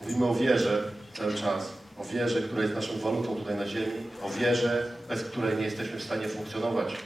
Mówimy o wierze cały czas. O wierze, która jest naszą walutą tutaj na ziemi. O wierze, bez której nie jesteśmy w stanie funkcjonować.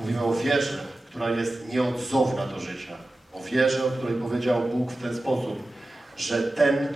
Mówimy o wierze, która jest nieodzowna do życia. O wierze, o której powiedział Bóg w ten sposób, że ten,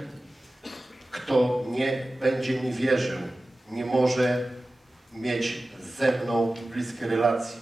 kto nie będzie mi wierzył, nie może mieć ze mną bliskie relacje.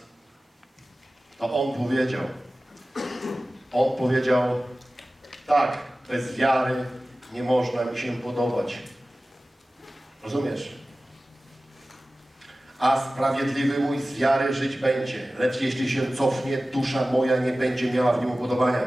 To On powiedział. On powiedział, tak, bez wiary nie można mi się podobać. Rozumiesz? A sprawiedliwy mój z wiary żyć będzie, lecz jeśli się cofnie, dusza moja nie będzie miała w nim upodobania.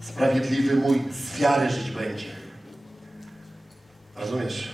Sprawiedliwy mój z wiary żyć będzie. Rozumiesz?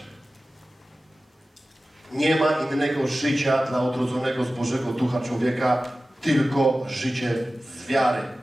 Nie ma innego życia dla odrodzonego z Bożego Ducha człowieka, tylko życie z wiary.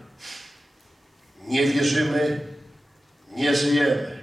Nie wierzymy, nie żyjemy.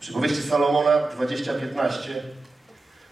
Przypowieści Salomona 20:15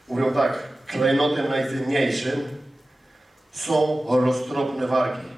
mówią tak: klejnotem najcenniejszym są roztropne wargi.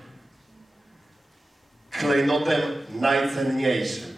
Klejnotem najcenniejszym.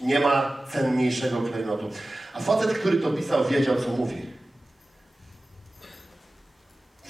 Nie ma cenniejszego klejnotu. A facet, który to pisał, wiedział, co mówi.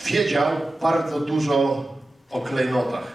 Wiedział bardzo dużo o klejnotach.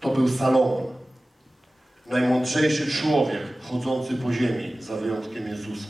To był Salomon. Najmądrzejszy człowiek chodzący po ziemi, za wyjątkiem Jezusa.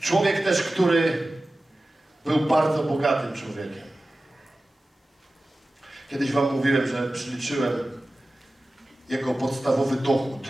Człowiek też, który był bardzo bogatym człowiekiem. Kiedyś Wam mówiłem, że przyliczyłem jego podstawowy dochód,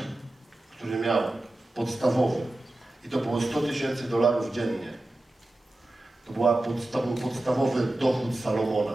który miał. Podstawowy. I to było 100 tysięcy dolarów dziennie. To była podsta był podstawowy dochód Salomona.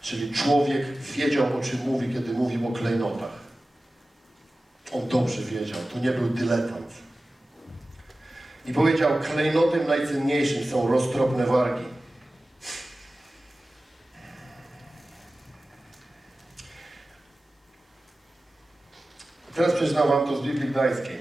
Czyli człowiek wiedział, o czym mówi, kiedy mówił o klejnotach. On dobrze wiedział, to nie był dyletant. I powiedział, klejnotem najcenniejszym są roztropne wargi. Teraz przeczytam Wam to z Biblii Gdańskiej.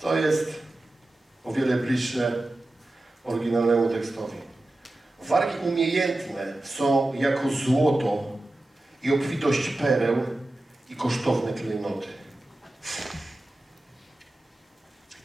To jest o wiele bliższe oryginalnemu tekstowi. Wargi umiejętne są jako złoto i obfitość pereł i kosztowne klejnoty.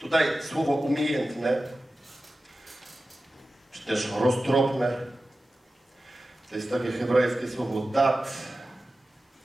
Tutaj słowo umiejętne, czy też roztropne, to jest takie hebrajskie słowo dat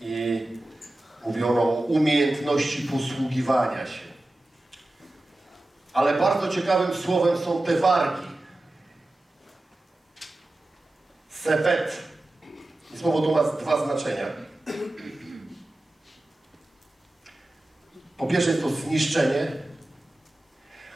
i mówiono o umiejętności posługiwania się. Ale bardzo ciekawym słowem są te wargi. Sefet. I słowo to ma dwa znaczenia. Po pierwsze jest to zniszczenie,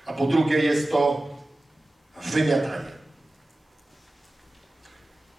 a po drugie jest to wymiatanie.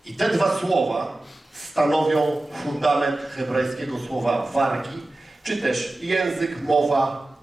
I te dwa słowa stanowią fundament hebrajskiego słowa wargi, czy też język, mowa,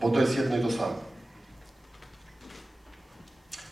bo to jest jedno i to samo.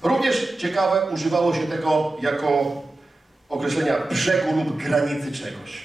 Również ciekawe, używało się tego jako określenia brzegu lub granicy czegoś.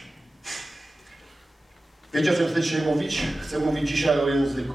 Wiecie, o czym chcę dzisiaj mówić? Chcę mówić dzisiaj o języku,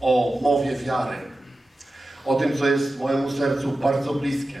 o mowie wiary, o tym, co jest mojemu sercu bardzo bliskie,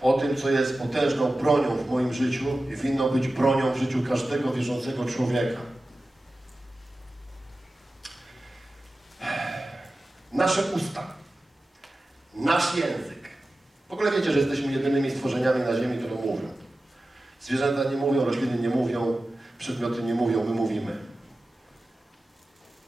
o tym, co jest potężną bronią w moim życiu i winno być bronią w życiu każdego wierzącego człowieka. Nasze usta, nasz język. Ogóle wiecie, że jesteśmy jedynymi stworzeniami na Ziemi, które mówią. Zwierzęta nie mówią, rośliny nie mówią, przedmioty nie mówią, my mówimy.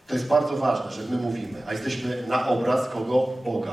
To jest bardzo ważne, że my mówimy, a jesteśmy na obraz kogo? Boga.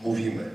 Mówimy.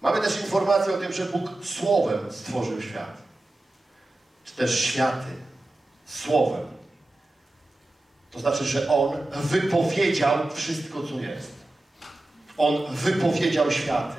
Mamy też informację o tym, że Bóg Słowem stworzył świat. Czy też światy. Słowem. To znaczy, że On wypowiedział wszystko, co jest. On wypowiedział światy.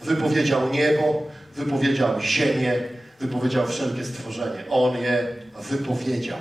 Wypowiedział niebo, wypowiedział ziemię, wypowiedział wszelkie stworzenie. On je wypowiedział.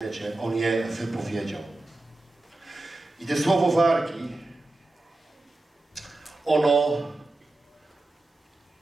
Rozumiecie? On je wypowiedział. I te słowo wargi, ono,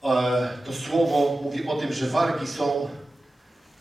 e, to słowo mówi o tym, że wargi są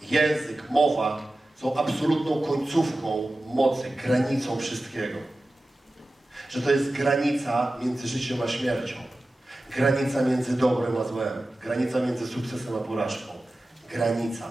język, mowa, są absolutną końcówką mocy, granicą wszystkiego. Że to jest granica między życiem a śmiercią. Granica między dobrem a złem. Granica między sukcesem a porażką. Granica.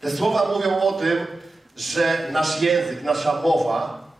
Te słowa mówią o tym, że nasz język, nasza mowa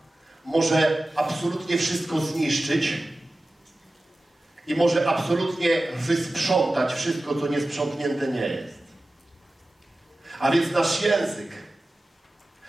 może absolutnie wszystko zniszczyć i może absolutnie wysprzątać wszystko, co niesprzątnięte nie jest. A więc nasz język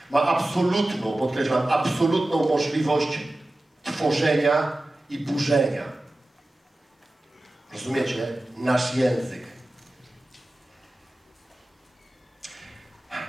ma absolutną, podkreślam, absolutną możliwość tworzenia i burzenia. Rozumiecie? Nasz język.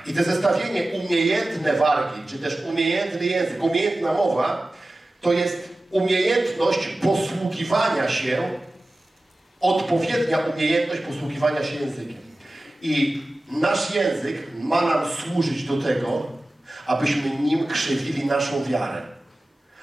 I to zestawienie umiejętne wargi, czy też umiejętny język, umiejętna mowa, to jest umiejętność posługiwania się, odpowiednia umiejętność posługiwania się językiem. I nasz język ma nam służyć do tego, abyśmy nim krzywili naszą wiarę.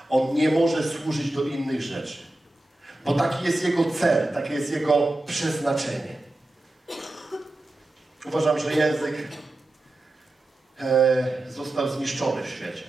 On nie może służyć do innych rzeczy. Bo taki jest jego cel, takie jest jego przeznaczenie. Uważam, że język e, został zniszczony w świecie.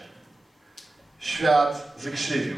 Świat wykrzywił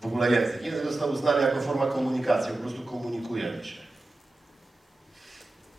w ogóle język. Język został uznany jako forma komunikacji, po prostu komunikujemy się.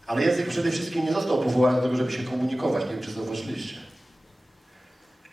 Ale język przede wszystkim nie został powołany do tego, żeby się komunikować. Nie wiem, czy zauważyliście.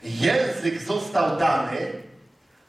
Język został dany,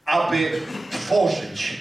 aby tworzyć.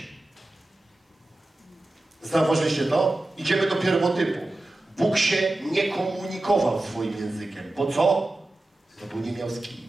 Zauważyliście to? Idziemy do pierwotypu. Bóg się nie komunikował swoim językiem. Bo co? Bo nie miał z kim.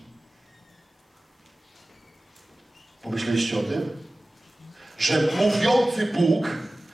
Pomyśleliście o tym? Że mówiący Bóg,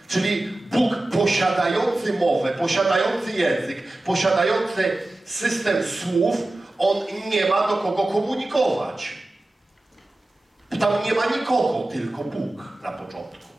czyli Bóg posiadający mowę, posiadający język, posiadający system słów, on nie ma do kogo komunikować. Tam nie ma nikogo, tylko Bóg na początku.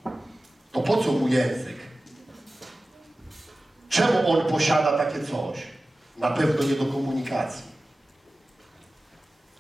To po co mu język? Czemu on posiada takie coś? Na pewno nie do komunikacji.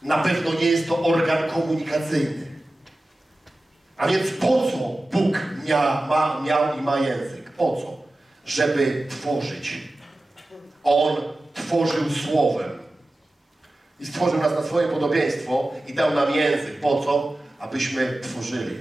Na pewno nie jest to organ komunikacyjny. A więc po co Bóg mia, ma, miał i ma język? Po co? Żeby tworzyć. On tworzył słowem. I stworzył nas na swoje podobieństwo i dał nam język. Po co? Abyśmy tworzyli.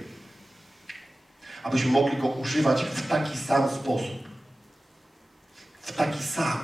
Abyśmy mogli go używać w taki sam sposób. W taki sam.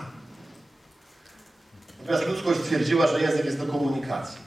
Natomiast ludzkość stwierdziła, że język jest do komunikacji.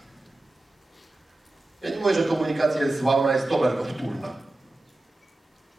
Ja nie mówię, że komunikacja jest zła, ona jest dobra, tylko wtórna.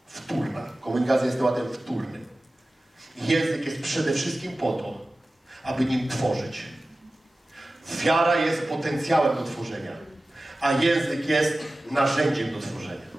Wtórna. Komunikacja jest tematem wtórnym. Język jest przede wszystkim po to, aby nim tworzyć. Wiara jest potencjałem do tworzenia, a język jest narzędziem do tworzenia.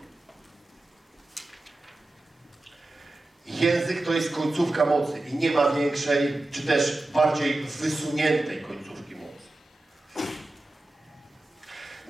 Język to jest końcówka mocy i nie ma większej, czy też bardziej wysuniętej końcówki mocy.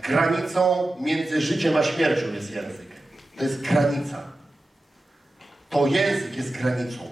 Granicą między życiem a śmiercią jest język. To jest granica. To język jest granicą.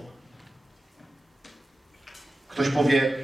Ktoś powie,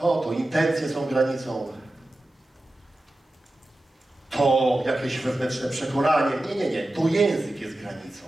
o, to intencje są granicą. To jakieś wewnętrzne przekonanie. Nie, nie, nie. To język jest granicą.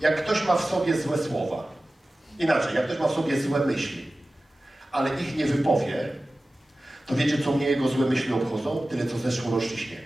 Jak ktoś ma w sobie złe słowa, inaczej, jak ktoś ma w sobie złe myśli, ale ich nie wypowie, to wiecie, co mnie jego złe myśli obchodzą? Tyle, co zeszłoroczny śnieg.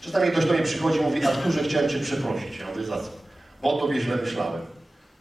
Czasami ktoś do mnie przychodzi i mówi, Arturze, chciałem Cię przeprosić. Ja mówię, za co? O Tobie źle myślałem.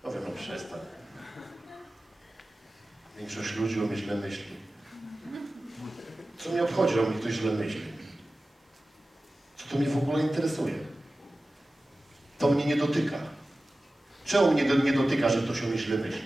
No wiem, no przestań. Większość ludzi o mnie źle myśli. Co mnie obchodzi, o mnie ktoś źle myśli? Co to mnie w ogóle interesuje? To mnie nie dotyka. Czemu mnie do, nie dotyka, że ktoś o mnie źle myśli?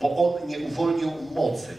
Bo on nie uwolnił mocy.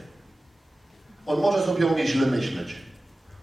On może sobie o mnie źle myśleć.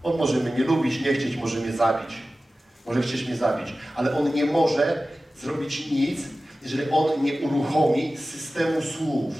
On może mnie nie lubić, nie chcieć, może mnie zabić. Może chcieć mnie zabić. Ale on nie może zrobić nic, jeżeli on nie uruchomi systemu słów.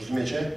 Rozumiecie?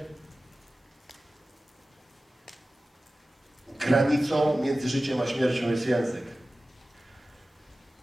Granicą między życiem a śmiercią jest język.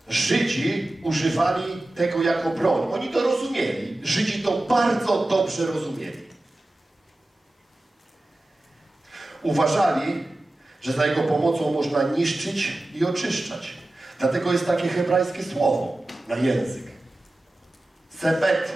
Żydzi używali tego jako broń. Oni to rozumieli. Żydzi to bardzo dobrze rozumieli. Uważali, że za jego pomocą można niszczyć i oczyszczać. Dlatego jest takie hebrajskie słowo na język. Sebet.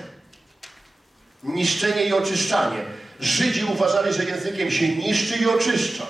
Niszczenie i oczyszczanie. Żydzi uważali, że językiem się niszczy i oczyszcza.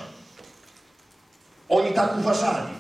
Oni tak uważali.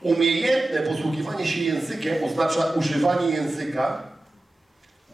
Umiejętne posługiwanie się językiem oznacza używanie języka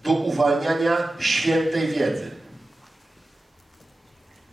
do uwalniania świętej wiedzy.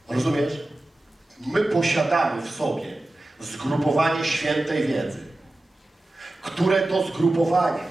Rozumiesz? My posiadamy w sobie zgrupowanie świętej wiedzy, które to zgrupowanie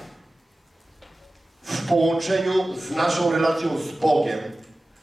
w połączeniu z naszą relacją z Bogiem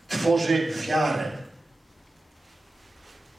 tworzy wiarę.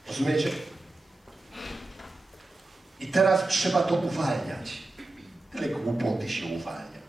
Rozumiecie? I teraz trzeba to uwalniać. Tyle głupoty się uwalnia.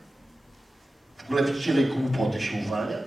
W ogóle widzicie, ile głupoty się uwalnia?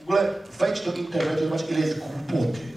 W ogóle wejdź do internetu i zobacz, ile jest głupoty.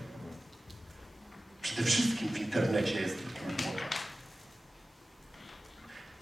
Przede wszystkim w internecie jest głupota.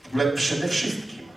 W ogóle przede wszystkim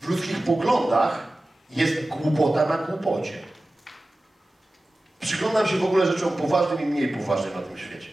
w ludzkich poglądach jest głupota na głupocie. Przyglądam się w ogóle rzeczom poważnym i mniej poważnym na tym świecie.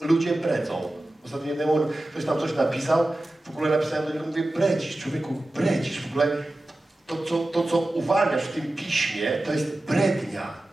Ludzie bredzą. Ostatnio jednemu ktoś tam coś napisał, w ogóle napisałem do niego, mówię, bredzisz, człowieku, bredzisz. W ogóle to co, to, co uwalniasz w tym piśmie, to jest brednia.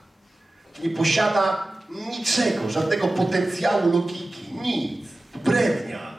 Nie posiada niczego, żadnego potencjału logiki, nic. Brednia.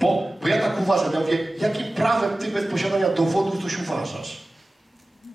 Bo, bo ja tak uważam, ja mówię, jakim prawem ty bez posiadania dowodu coś uważasz?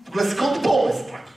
W ogóle skąd pomysł taki?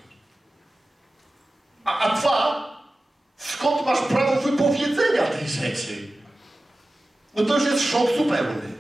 A, a dwa, skąd masz prawo wypowiedzenia tej rzeczy? No to już jest szok zupełny.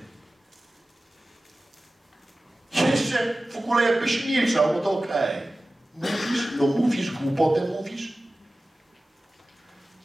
Jeszcze w ogóle jakbyś milczał, no to okej. Okay. Mówisz, no mówisz, głupotę mówisz.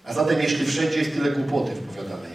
A zatem jeśli wszędzie jest tyle głupoty wypowiadanej,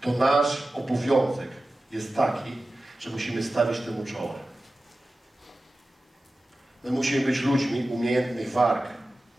to nasz obowiązek jest taki, że musimy stawić temu czoło. My musimy być ludźmi umiejętnych warg.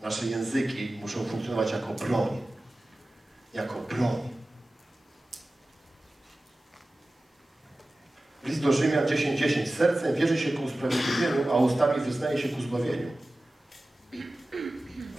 Nasze języki muszą funkcjonować jako broń. Jako broń. List do Rzymian 10:10. 10. Sercem wierzy się ku usprawiedliwieniu, a ustami wyznaje się ku zbawieniu.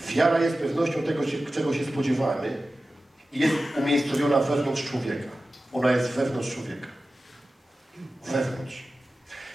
Wiara jest pewnością tego, czego się spodziewamy i jest umiejscowiona wewnątrz człowieka. Ona jest wewnątrz człowieka. Wewnątrz.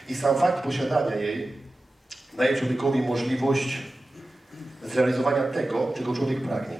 I sam fakt posiadania jej daje człowiekowi możliwość zrealizowania tego, czego człowiek pragnie.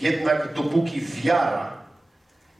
Jednak dopóki wiara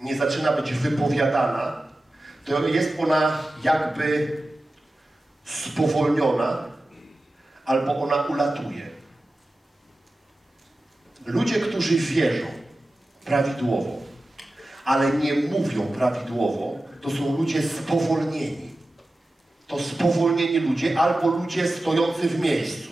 nie zaczyna być wypowiadana, to jest ona jakby spowolniona albo ona ulatuje. Ludzie, którzy wierzą prawidłowo, ale nie mówią prawidłowo, to są ludzie spowolnieni. To spowolnieni ludzie albo ludzie stojący w miejscu.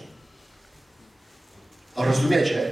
Rozumiecie?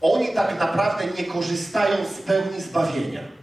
Oni tak naprawdę nie korzystają z pełni zbawienia.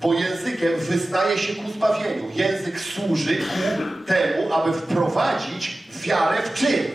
Bo językiem wyznaje się ku zbawieniu. Język służy ku temu, aby wprowadzić wiarę w czyn.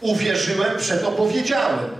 Uwierzyłem, przeto powiedziałem,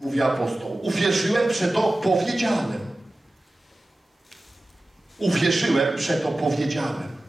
mówi apostoł. Uwierzyłem, przeto powiedziałem. Uwierzyłem, przeto powiedziałem.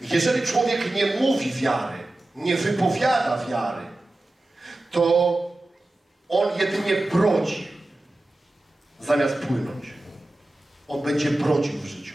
Jeżeli człowiek nie mówi wiary, nie wypowiada wiary, to on jedynie brodzi, zamiast płynąć. On będzie brodził w życiu.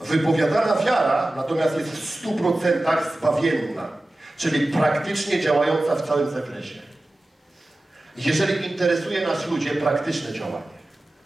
Wypowiadana wiara natomiast jest w stu procentach zbawienna, czyli praktycznie działająca w całym zakresie. Jeżeli interesuje nas ludzie praktyczne działanie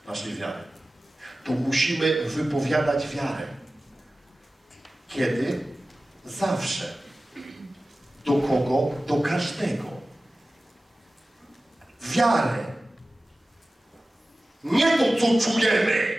naszej wiary, to musimy wypowiadać wiarę. Kiedy? Zawsze. Do kogo? Do każdego. Wiarę. Nie to, co czujemy.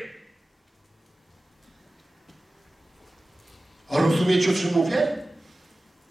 Rozumiecie, o czym mówię?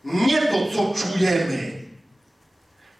Nie to, co czujemy.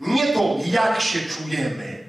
Nie to, jak się czujemy.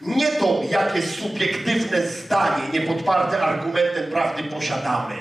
Nie to, jakie subiektywne zdanie, niepodparte argumentem prawdy posiadamy.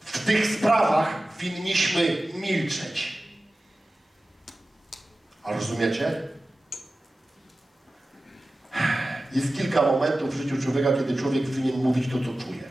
W tych sprawach winniśmy milczeć. A rozumiecie? Jest kilka momentów w życiu człowieka, kiedy człowiek winien mówić to, co czuje.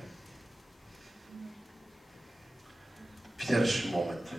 Pierwszy moment.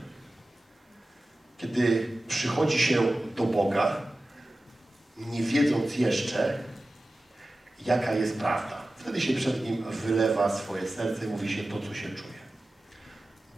kiedy przychodzi się do Boga, nie wiedząc jeszcze, jaka jest prawda. Wtedy się przed Nim wylewa swoje serce i mówi się to, co się czuje.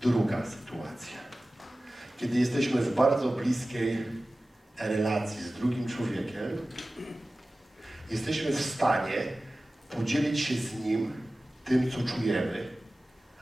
Druga sytuacja. Kiedy jesteśmy w bardzo bliskiej relacji z drugim człowiekiem, jesteśmy w stanie podzielić się z nim tym, co czujemy,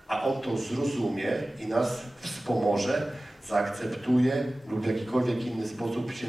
a on to zrozumie i nas wspomoże, zaakceptuje lub w jakikolwiek inny sposób się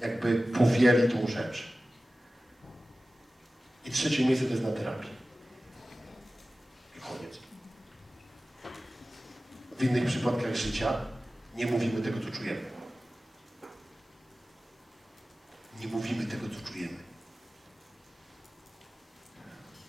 jakby powieli tą rzecz. I trzecie miejsce to jest na terapii. I koniec. W innych przypadkach życia nie mówimy tego, co czujemy. Nie mówimy tego, co czujemy.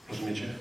Rozumiecie?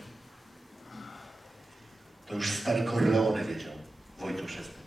To już stary Corleone wiedział w Ojcu Chrzestnym.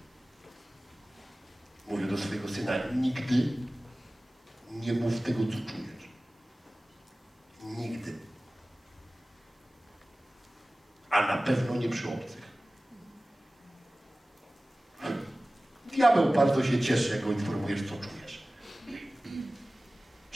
Mówił do swojego syna, nigdy nie mów tego, co czujesz. Nigdy. A na pewno nie przy obcych. Diabeł bardzo się cieszy, jak go informujesz, co czujesz.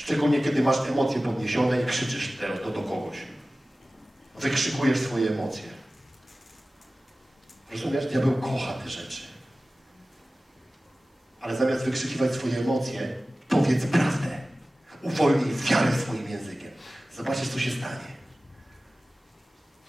Szczególnie, kiedy masz emocje podniesione i krzyczysz teraz to do kogoś. Wykrzykujesz swoje emocje. Rozumiesz? Diabeł kocha te rzeczy. Ale zamiast wykrzykiwać swoje emocje, powiedz prawdę. Uwolnij wiarę swoim językiem. Zobaczysz, co się stanie.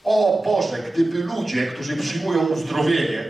O Boże, gdyby ludzie, którzy przyjmują uzdrowienie,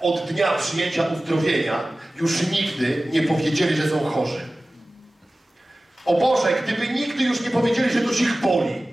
od dnia przyjęcia uzdrowienia już nigdy nie powiedzieli, że są chorzy. O Boże, gdyby nigdy już nie powiedzieli, że coś ich boli.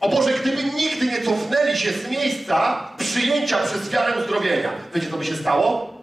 O Boże, gdyby nigdy nie cofnęli się z miejsca przyjęcia przez wiarę uzdrowienia. Wiecie, co by się stało?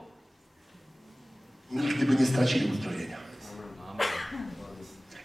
Nigdy by nie stracili uzdrowienia.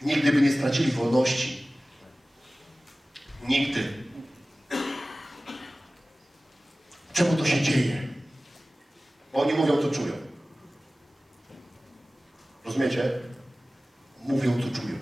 Nigdy by nie stracili wolności. Nigdy. Czemu to się dzieje? Bo oni mówią, co czują. Rozumiecie? Mówią, co czują.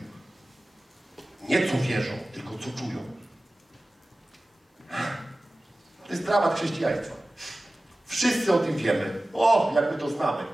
Nie co wierzą, tylko co czują. To jest dramat chrześcijaństwa. Wszyscy o tym wiemy. O, jak my to znamy.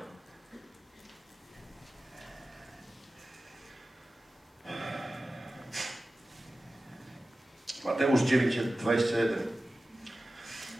Mateusz 9, 21.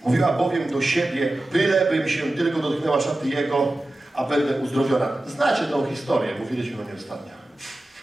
Mówiła bowiem do siebie, bylebym się tylko dotknęła szaty Jego, a będę uzdrowiona. Znacie tą historię, mówiliśmy o niej ostatnio.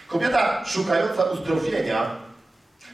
Kobieta szukająca uzdrowienia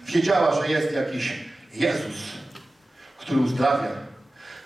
wiedziała, że jest jakiś Jezus, który uzdrawia.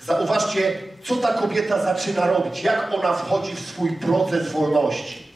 Zauważcie, co ta kobieta zaczyna robić, jak ona wchodzi w swój proces wolności.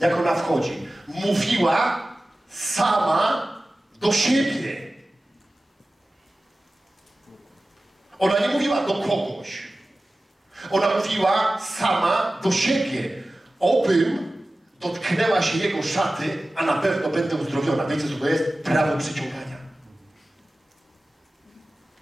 Jak ona wchodzi. Mówiła sama do siebie. Ona nie mówiła do kogoś. Ona mówiła sama do siebie. Obym dotknęła się jego szaty, a na pewno będę uzdrowiona. Wiecie, co to jest? Prawo przyciągania.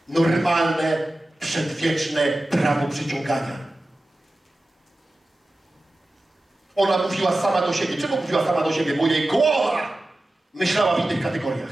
Normalne, przedwieczne prawo przyciągania. Ona mówiła sama do siebie. Czego mówiła sama do siebie? Bo jej głowa myślała w innych kategoriach.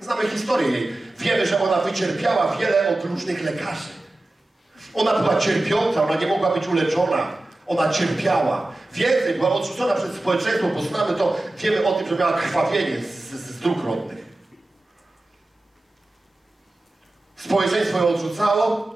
Znamy historię jej. Wiemy, że ona wycierpiała wiele od różnych lekarzy. Ona była cierpiąca, ona nie mogła być uleczona. Ona cierpiała. Więcej, była odrzucona przez społeczeństwo, bo znamy to, wiemy o tym, że miała krwawienie z, z, dróg rodnych. Społeczeństwo ją odrzucało,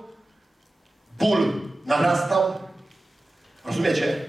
ból narastał. Rozumiecie?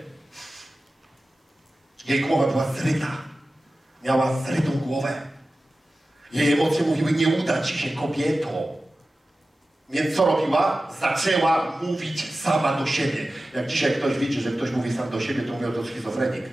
Jej głowa była zryta. Miała zrytą głowę. Jej emocje mówiły, nie uda ci się kobieto. Więc co robiła? Zaczęła mówić sama do siebie. Jak dzisiaj ktoś widzi, że ktoś mówi sam do siebie, to mówią to schizofrenik.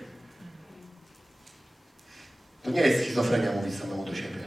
To nie jest schizofrenia mówić samemu do siebie.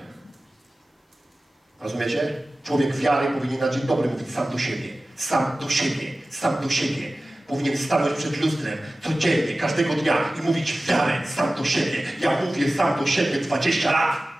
Rozumiecie? Człowiek wiary powinien na dzień dobry mówić sam do siebie. Sam do siebie. Sam do siebie. Powinien stanąć przed lustrem codziennie, każdego dnia i mówić wiarę sam do siebie. Ja mówię sam do siebie 20 lat.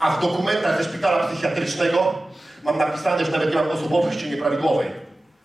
A w dokumentach ze szpitala psychiatrycznego mam napisane, że nawet nie mam osobowości nieprawidłowej.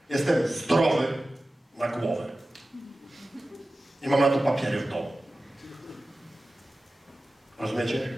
Jestem zdrowy na głowę. I mam na to papiery w domu. Rozumiecie?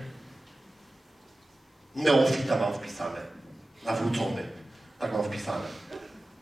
Neofita mam wpisane. Nawrócony. Tak mam wpisane.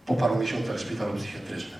po paru miesiącach w szpitalu psychiatrycznym.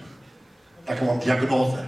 Taką mam diagnozę.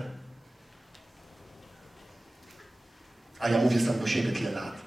A ja mówię sam do siebie tyle lat.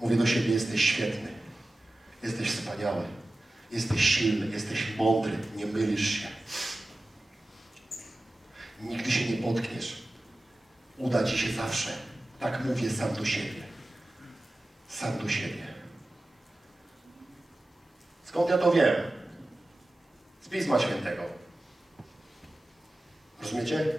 Mówię do siebie, jesteś świetny. Jesteś wspaniały. Jesteś silny, jesteś mądry, nie mylisz się. Nigdy się nie potkniesz. Uda ci się zawsze. Tak mówię sam do siebie. Sam do siebie. Skąd ja to wiem? Z Pisma Świętego. Rozumiecie?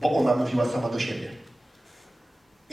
Bo ona mówiła sama do siebie.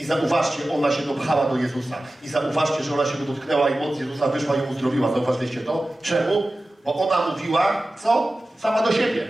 I zauważcie, ona się dopchała do Jezusa. I zauważcie, że ona się go dotknęła i moc Jezusa wyszła i uzdrowiła. Zauważyliście to? Czemu? Bo ona mówiła, co? Sama do siebie.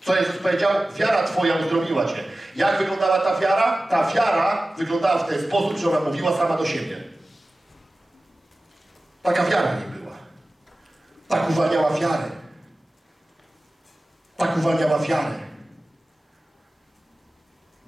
Co Jezus powiedział? Wiara Twoja uzdrowiła Cię. Jak wyglądała ta wiara? Ta wiara wyglądała w ten sposób, że ona mówiła sama do siebie. Taka wiara nie była. Tak uwalniała wiarę. Tak uwalniała wiarę.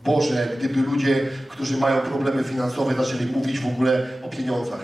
Boże, gdyby ludzie, którzy mają problemy finansowe, zaczęli mówić w ogóle o pieniądzach.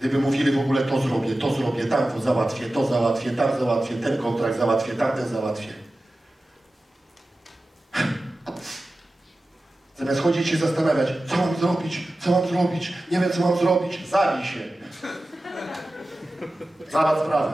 Gdyby mówili w ogóle to zrobię, to zrobię, tam to załatwię, to załatwię, tam załatwię, ten kontrakt załatwię, tamten załatwię. Zamiast chodzić się zastanawiać, co mam zrobić, co mam zrobić, nie wiem co mam zrobić, zabij się. Załatw sprawę.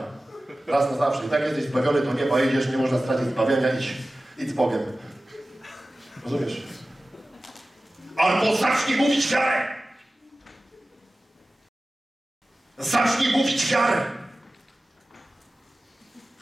Raz na zawsze. I tak jesteś zbawiony do nieba, jedziesz, nie można stracić zbawienia, idź, idź z Bogiem. Rozumiesz? Albo zacznij mówić wiarę. Zacznij mówić wiarę.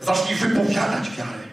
Zacznij wypowiadać wiarę.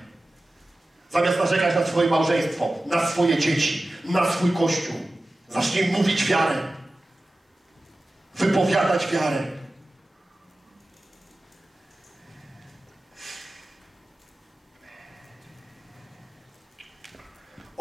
Zamiast narzekać na swoje małżeństwo, na swoje dzieci, na swój kościół. Zacznij mówić wiarę. Wypowiadać wiarę.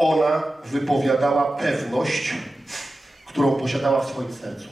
Ona wypowiadała pewność, którą posiadała w swoim sercu.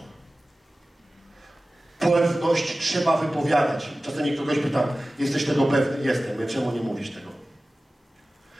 Pewność trzeba wypowiadać. Czasami kogoś pytam, jesteś tego pewny? Jestem. Czemu nie mówisz tego?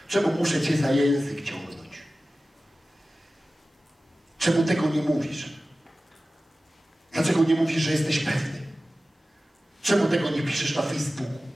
Czemu muszę cię za język ciągnąć? Czemu tego nie mówisz? Dlaczego nie mówisz, że jesteś pewny? Czemu tego nie piszesz na Facebooku?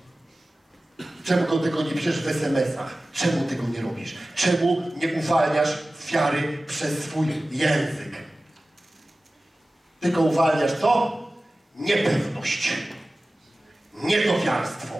Czemu tego nie piszesz w SMS-ach? Czemu tego nie robisz? Czemu nie uwalniasz wiary przez swój język? Tylko uwalniasz co? Niepewność, niedowiarstwo,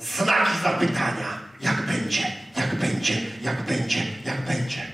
znaki zapytania. Jak będzie, jak będzie, jak będzie, jak będzie.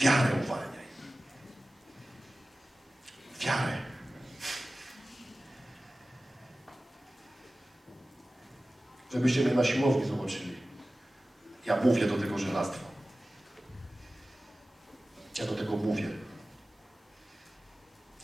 Wiarę uwalniaj. Wiarę. Żebyście mnie na siłowni zobaczyli. Ja mówię do tego żelastwa. Ja do tego mówię.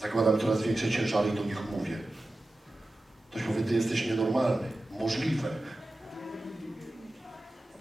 Zakładam coraz większe ciężary i do nich mówię. Ktoś powie, ty jesteś nienormalny. Możliwe.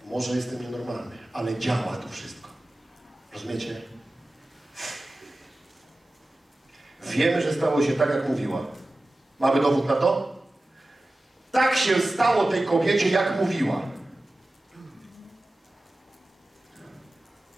Może jestem nienormalny, ale działa to wszystko. Rozumiecie? Wiemy, że stało się tak, jak mówiła. Mamy dowód na to? Tak się stało tej kobiecie, jak mówiła.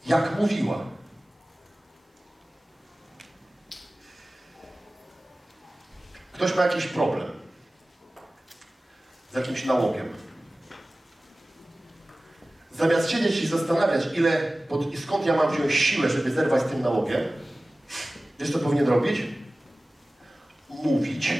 Jak mówiła. Ktoś ma jakiś problem z jakimś nałogiem. Zamiast siedzieć i zastanawiać, ile, pod, skąd ja mam wziąć siłę, żeby zerwać z tym nałogiem, wiesz co powinien robić? Mówić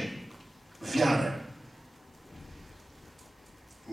wiarę.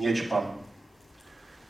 Nie ćpam.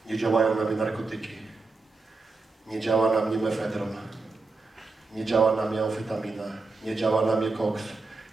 Nie działają na mnie narkotyki. Nie działa na mnie mefedron. Nie działa na mnie amfetamina. Nie działa na mnie koks.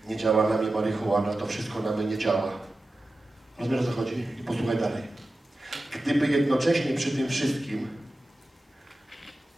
Nie działa na mnie marihuana. To wszystko na mnie nie działa. Rozumiesz o co chodzi? I posłuchaj dalej. Gdyby jednocześnie przy tym wszystkim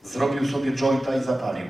zrobił sobie jointa i zapalił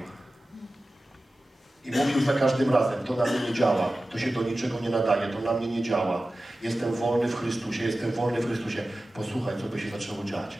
i mówił za każdym razem, to na mnie nie działa, to się do niczego nie nadaje, to na mnie nie działa, jestem wolny w Chrystusie, jestem wolny w Chrystusie. Posłuchaj, co by się zaczęło dziać.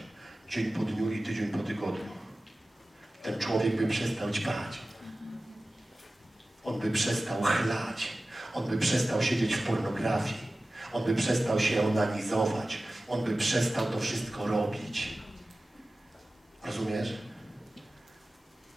Dzień po dniu i tydzień po tygodniu. Ten człowiek by przestał ćpać. On by przestał chlać. On by przestał siedzieć w pornografii. On by przestał się onanizować. On by przestał to wszystko robić. Rozumiesz?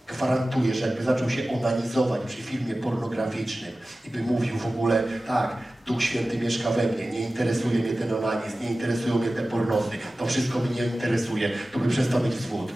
Gwarantuję, że jakby zaczął się onanizować przy filmie pornograficznym i by mówił w ogóle, tak, Duch Święty mieszka we mnie, nie interesuje mnie ten onanizm, nie interesują mnie te pornosy, to wszystko mnie nie interesuje, to by przestał mieć wzwód.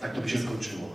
Tak to by się skończyło.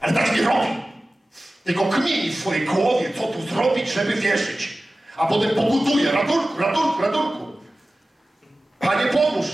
Ale tak nie robi! Tylko kmini w swojej głowie, co tu zrobić, żeby wierzyć. A potem pokutuje, ratunku, ratunku, ratunku. Panie pomóż!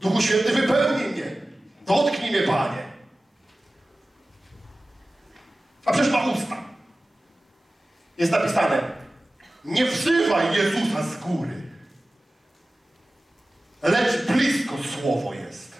Duchu Święty wypełnij mnie! Dotknij mnie, Panie! A przecież ma usta. Jest napisane, nie wzywaj Jezusa z góry, lecz blisko Słowo jest.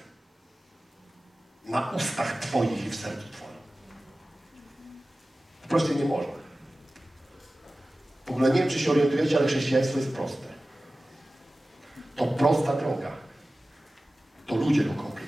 Na ustach Twoich i w sercu Twoim. Prościej nie można. W ogóle nie wiem, czy się orientujecie, ale chrześcijaństwo jest proste. To prosta droga. To ludzie go komplikują.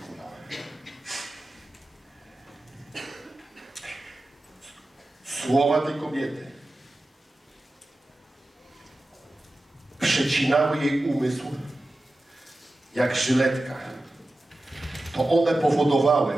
Słowa tej kobiety przecinały jej umysł jak żyletka. To one powodowały,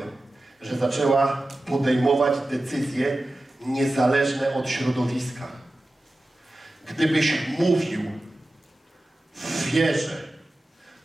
że zaczęła podejmować decyzje niezależne od środowiska. Gdybyś mówił w wierze,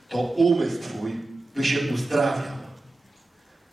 to umysł Twój by się uzdrawiał.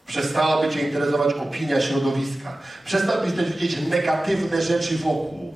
Przestałaby Cię interesować opinia środowiska. Przestałbyś też widzieć negatywne rzeczy wokół.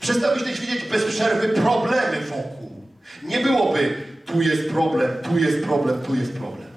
Przestałbyś też widzieć bez przerwy problemy wokół. Nie byłoby tu jest problem, tu jest problem, tu jest problem.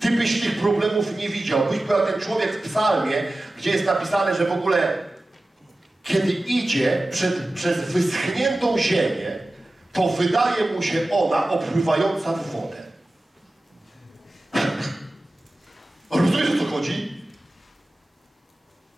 Ty byś tych problemów nie widział. Byś był ten człowiek w psalmie, gdzie jest napisane, że w ogóle kiedy idzie przed, przez wyschniętą ziemię, to wydaje mu się ona opływająca w wodę. Rozumiesz o co chodzi?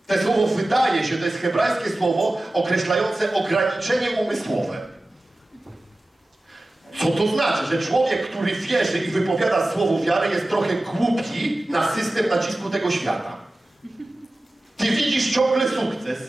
To słowo wydaje się, to jest hebrajskie słowo określające ograniczenie umysłowe. Co to znaczy? Że człowiek, który wierzy i wypowiada słowo wiary, jest trochę głupi na system nacisku tego świata. Ty widzisz ciągle sukces.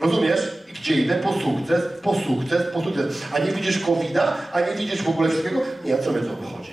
Rozumiesz? I gdzie idę? Po sukces, po sukces, po sukces. A nie widzisz covid a nie widzisz w ogóle wszystkiego? Nie, co mnie to obchodzi?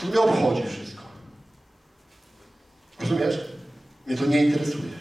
To mnie obchodzi wszystko. Rozumiesz? Mnie to nie interesuje.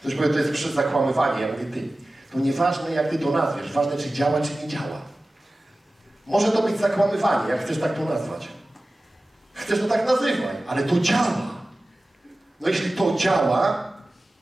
Ktoś powie, to jest przez zakłamywanie. Ja mówię, ty, to nieważne jak ty to nazwiesz, ważne czy działa, czy nie działa. Może to być zakłamywanie, jak chcesz tak to nazwać. Chcesz to tak nazywaj, ale to działa. No jeśli to działa,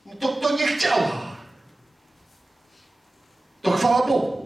no to, to niech działa. To chwała Bogu.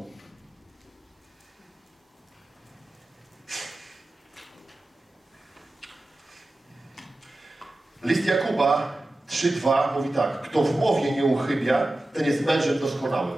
List Jakuba 3.2 mówi tak. Kto w mowie nie uchybia, ten jest mężem doskonałym.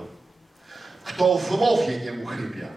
Kto w mowie nie uchybia,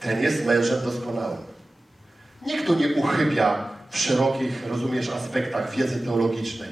ten jest mężem doskonałym. Nikt tu nie uchybia w szerokich, rozumiesz, aspektach wiedzy teologicznej,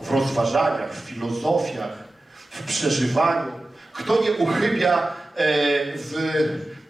w rozważaniach, w filozofiach, w przeżywaniu. Kto nie uchybia e, w,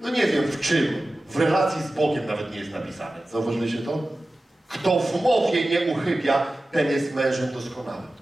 no nie wiem w czym, w relacji z Bogiem nawet nie jest napisane. Zauważyliście to? Kto w mowie nie uchybia, ten jest mężem doskonałym.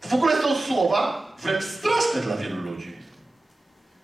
W ogóle są słowa wręcz straszne dla wielu ludzi.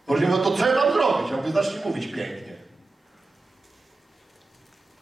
Mówią, to co ja mam zrobić? Ja mówię, zacznij mówić pięknie.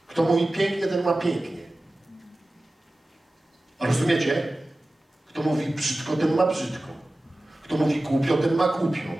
Kto mówi pięknie, ten ma pięknie. Rozumiecie? Kto mówi brzydko, ten ma brzydko. Kto mówi głupio, ten ma głupio.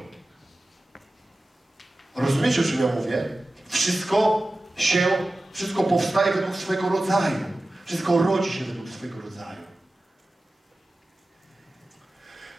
Rozumiecie, o czym ja mówię? Wszystko się, wszystko powstaje według swojego rodzaju. Wszystko rodzi się według swojego rodzaju.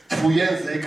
Twój język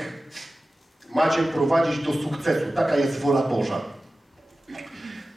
macie prowadzić do sukcesu. Taka jest wola Boża.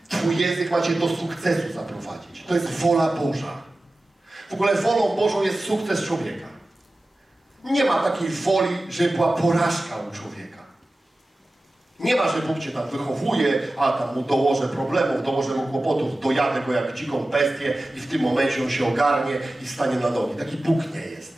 Twój język macie do sukcesu zaprowadzić. To jest wola Boża. W ogóle wolą Bożą jest sukces człowieka. Nie ma takiej woli, żeby była porażka u człowieka. Nie ma, że Bóg cię tam wychowuje, a tam mu dołożę problemów, dołożę mu kłopotów, dojadę go jak dziką bestię i w tym momencie on się ogarnie i stanie na nogi. Taki Bóg nie jest.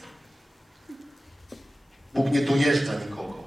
Bóg nie dojeżdża nikogo.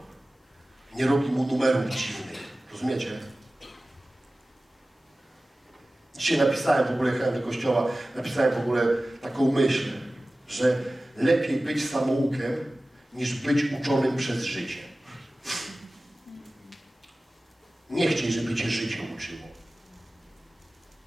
Nie robi mu numerów dziwnych. Rozumiecie? Dzisiaj napisałem, w ogóle jechałem do kościoła, napisałem w ogóle taką myśl, że lepiej być samoukiem, niż być uczonym przez życie. Nie chciej, żeby cię życie uczyło.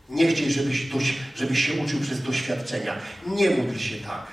Nie chciej, żebyś, doś, żebyś się uczył przez doświadczenia. Nie módl się tak.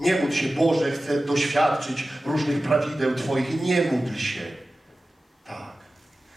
Nie módl się, Boże, chcę doświadczyć różnych prawideł Twoich. Nie módl się. Tak.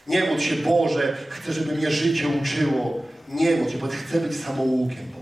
Nie módl się, Boże, chcę, żeby mnie życie uczyło. Nie módl się, bo chcę być samoukiem.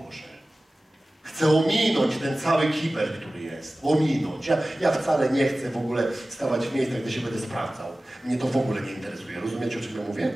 Chcę ominąć ten cały kiber, który jest. Ominąć. Ja, ja wcale nie chcę w ogóle stawać w miejscach, gdzie się będę sprawdzał. Mnie to w ogóle nie interesuje. Rozumiecie, o czym ja mówię?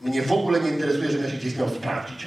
Mnie w ogóle nie interesuje, żebym ja się gdzieś miał sprawdzić.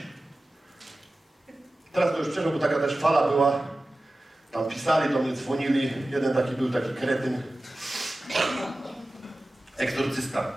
Teraz to już przeszło, bo taka też fala była. Tam pisali, do mnie dzwonili. Jeden taki był taki kretyn. Egzorcysta.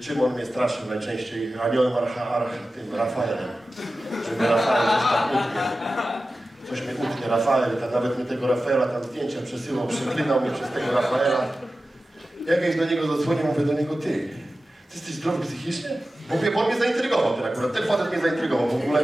Czym on mnie straszył najczęściej? Aniołem archa, archa, tym Rafaelem. Żeby Rafael coś tam utknie. Coś mnie utknie, Rafael. Tam nawet mi tego Rafaela tam zdjęcia przesyłał, przeklinał mnie przez tego Rafaela. Jak ja do niego zadzwonię, mówię do niego, ty, ty jesteś zdrowy psychicznie? Mówię, bo on mnie zaintrygował ten akurat. Ten facet mnie zaintrygował w ogóle.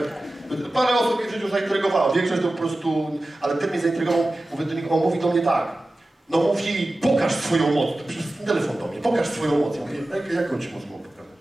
Parę osób mnie w życiu zaintrygowało. Większość to po prostu... Ale ten mnie zaintrygował. Mówię do niego, on mówi do mnie tak. No mówi, pokaż swoją moc. Przez telefon do mnie. Pokaż swoją moc. Ja mówię, jak, jaką ci moc mogę pokazać?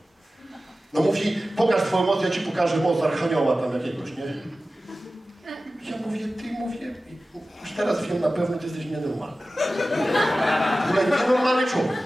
No mówi, pokaż swoją moc, ja ci pokażę moc Archanioła tam jakiegoś, nie? Ja mówię, ty mówię, już teraz wiem na pewno, ty jesteś nienormalny. Ogóle nienormalny człowiek.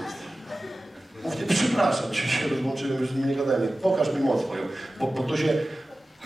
Mówię, przepraszam, cię się rozłączyłem, już nie gadałem. Pokaż mi moc swoją, bo, bo to się...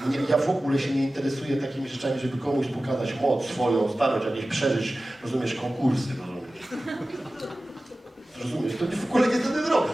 Nie, ja w ogóle się nie interesuję takimi rzeczami, żeby komuś pokazać moc swoją, starość, jakieś przeżyć, rozumiesz, konkursy, rozumiesz. Rozumiesz, to w ogóle nie tędy droga.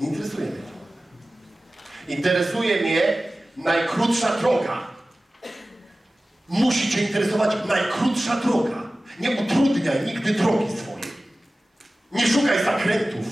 Nie interesuje mnie to. Interesuje mnie najkrótsza droga. Musi Cię interesować najkrótsza droga. Nie utrudniaj nigdy drogi swojej. Nie szukaj zakrętów.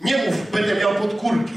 Nie mów, będę miał podkórkę.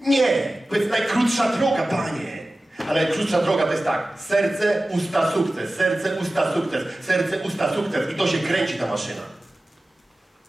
Nie, to jest najkrótsza droga, Panie. Ale najkrótsza droga to jest tak, serce, usta, sukces, serce, usta, sukces, serce, usta, sukces i to się kręci ta maszyna.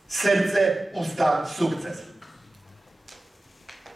Serce, usta, sukces.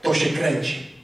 To się kręci.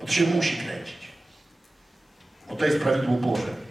Bo to się musi kręcić. Bo to jest prawidło Boże.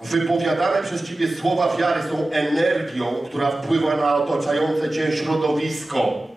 Wypowiadane przez Ciebie słowa wiary są energią, która wpływa na otaczające Cię środowisko.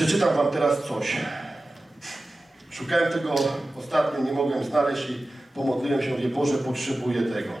Przeczytam Wam teraz coś. Szukałem tego ostatnio, nie mogłem znaleźć i pomodliłem się, mówię, Boże, potrzebuję tego.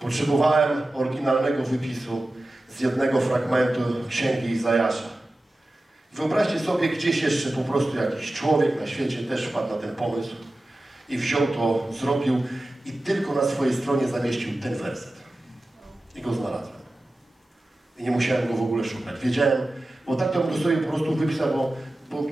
Potrzebowałem oryginalnego wypisu z jednego fragmentu Księgi Izajasza. Wyobraźcie sobie, gdzieś jeszcze po prostu jakiś człowiek na świecie też wpadł na ten pomysł i wziął to, zrobił i tylko na swojej stronie zamieścił ten werset. I go znalazłem. I nie musiałem go w ogóle szukać. Wiedziałem, bo tak to bym sobie po prostu wypisał, bo, bo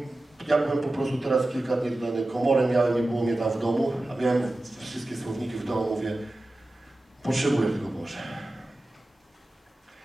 ja byłem po prostu teraz kilka dni dodany komorę miałem i było mnie tam w domu, a miałem wszystkie słowniki w domu, mówię, potrzebuję tego Boże.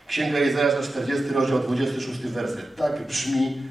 Księga Izajasza, 40 rozdział, 26 werset. Tak brzmi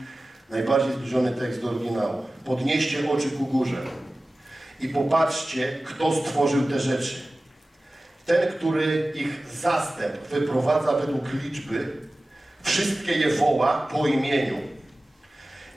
najbardziej zbliżony tekst do oryginału. Podnieście oczy ku górze i popatrzcie, kto stworzył te rzeczy. Ten, który ich zastęp wyprowadza według liczby, wszystkie je woła po imieniu.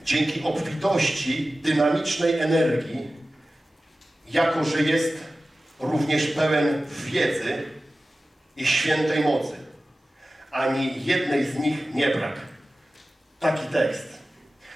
Dzięki obfitości dynamicznej energii, jako że jest również pełen wiedzy i świętej mocy. Ani jednej z nich nie brak. Taki tekst.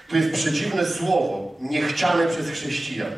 To jest przeciwne słowo, niechciane przez chrześcijan.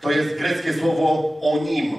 To jest greckie słowo onim.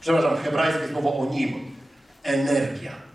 Przepraszam, hebrajskie słowo onim. Energia.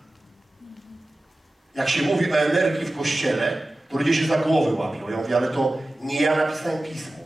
Jak się mówi o energii w kościele, to ludzie się za głowy łapią. Ja mówię, ale to nie ja napisałem pismo.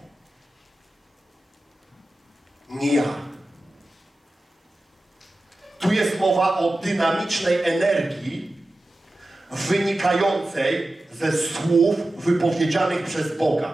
Nie ja. Tu jest mowa o dynamicznej energii wynikającej ze słów wypowiedzianych przez Boga.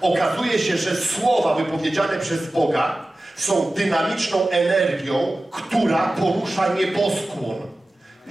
Okazuje się, że słowa wypowiedziane przez Boga są dynamiczną energią, która porusza nieboskłon.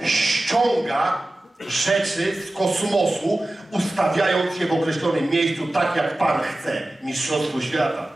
Ściąga rzeczy z kosmosu, ustawiając je w określonym miejscu, tak jak Pan chce, mistrzostwo świata.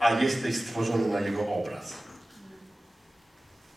A jesteś stworzony na Jego obraz.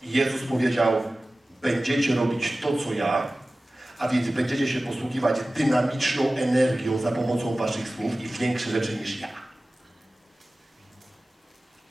I Jezus powiedział, będziecie robić to, co ja, a więc będziecie się posługiwać dynamiczną energią za pomocą waszych słów i większe rzeczy niż ja.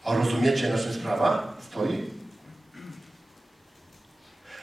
A rozumiecie, na czym sprawa stoi?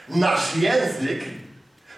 Nasz język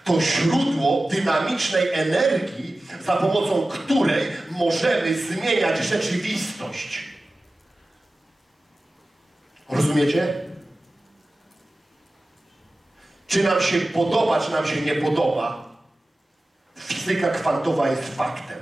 to źródło dynamicznej energii, za pomocą której możemy zmieniać rzeczywistość. Rozumiecie? Czy nam się podoba, czy nam się nie podoba, fizyka kwantowa jest faktem.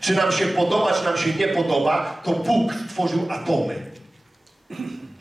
Czy nam się podoba, czy nam się nie podoba, to Bóg stworzył atomy.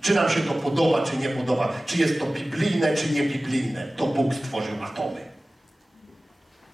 Czy nam się to podoba, czy nie podoba, czy jest to biblijne, czy nie biblijne, to Bóg stworzył atomy.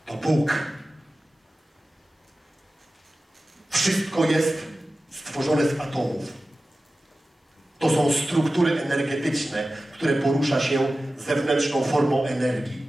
To Bóg. Wszystko jest stworzone z atomów. To są struktury energetyczne, które porusza się zewnętrzną formą energii.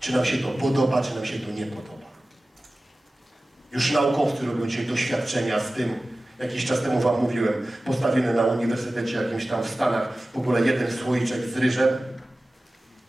Czy nam się to podoba, czy nam się to nie podoba. Już naukowcy robią dzisiaj doświadczenia z tym, jakiś czas temu Wam mówiłem, postawiony na uniwersytecie jakimś tam w Stanach, w ogóle jeden słoiczek z ryżem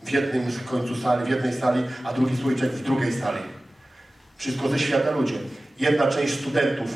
w jednym końcu sali, w jednej sali, a drugi słoiczek w drugiej sali. Wszystko ze świata ludzie. Jedna część studentów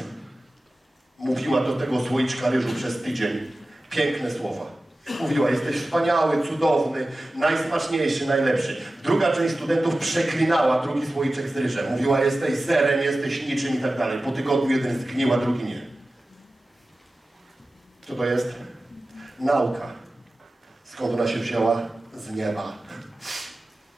mówiła do tego słoiczka ryżu przez tydzień piękne słowa. Mówiła, jesteś wspaniały, cudowny, najsmaczniejszy, najlepszy. Druga część studentów przeklinała drugi słoiczek z ryżem. Mówiła, jesteś zerem, jesteś niczym i tak dalej. Po tygodniu jeden zgnił, a drugi nie. Co to jest? Nauka. Skąd ona się wzięła? Z nieba.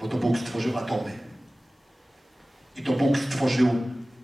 Bo to Bóg stworzył atomy. I to Bóg stworzył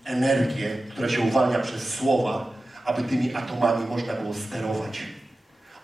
energię, która się uwalnia przez słowa, aby tymi atomami można było sterować.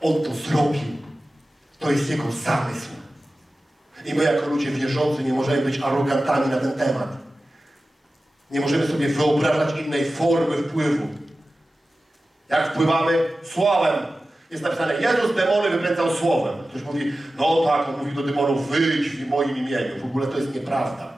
On to zrobił. To jest Jego zamysł. I my jako ludzie wierzący nie możemy być arogantami na ten temat. Nie możemy sobie wyobrażać innej formy wpływu. Jak wpływamy? Słowem. Jest napisane, Jezus demony wypędzał słowem. Ktoś mówi, no tak, on mówi do demonów, wyjdź w moim imieniu. W ogóle to jest nieprawda.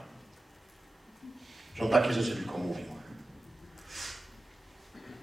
Że on takie rzeczy tylko mówił.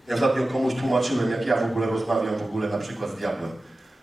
Ja ostatnio komuś tłumaczyłem, jak ja w ogóle rozmawiam w ogóle na przykład z diabłem.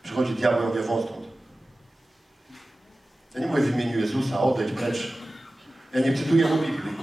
Przychodzi diabeł, ja mówię, wąt. Ja nie mówię w imieniu Jezusa, odejdź precz. Ja nie cytuję mu Biblii.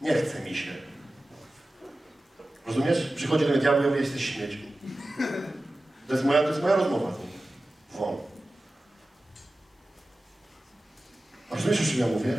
Nie chce mi się. Rozumiesz? Przychodzi do mnie diabeł, ja mówię, jesteś śmieciem. To jest moja, to jest moja rozmowa. Won. A rozumiesz, o czym ja mówię?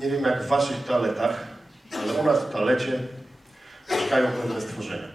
Nie wiem jak w waszych toaletach, ale u nas w toalecie mieszkają pewne stworzenia.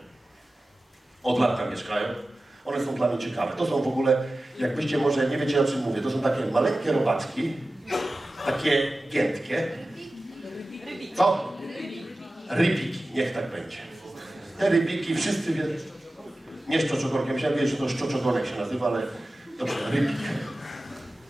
Od lat tam mieszkają. One są dla mnie ciekawe. To są w ogóle, jakbyście może nie wiecie o czym mówię, to są takie maleńkie robaczki, takie giętkie. Co? Rybiki, niech tak będzie. Te rybiki wszyscy wiedzą. Nie szczoczogorkiem, myślałem, wiedzieć, że to szczoczogonek się nazywa, ale dobrze, rybik.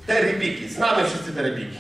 Te rybiki, znamy wszyscy te rybiki.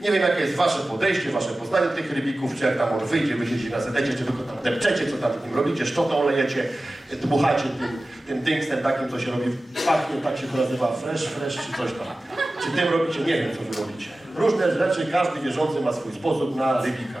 Nie wiem, jakie jest wasze podejście, wasze poznanie tych rybików, czy jak tam on wyjdzie, wy siedzicie na sedecie, czy go tam depczecie, co tam z nim robicie, szczotą lejecie, dmuchacie tym, tym dynksem takim, co się robi, pachnie, tak się to nazywa, fresh, fresh, czy coś tam. Czy tym robicie, nie wiem, co wy robicie. Różne rzeczy, każdy wierzący ma swój sposób na rybika.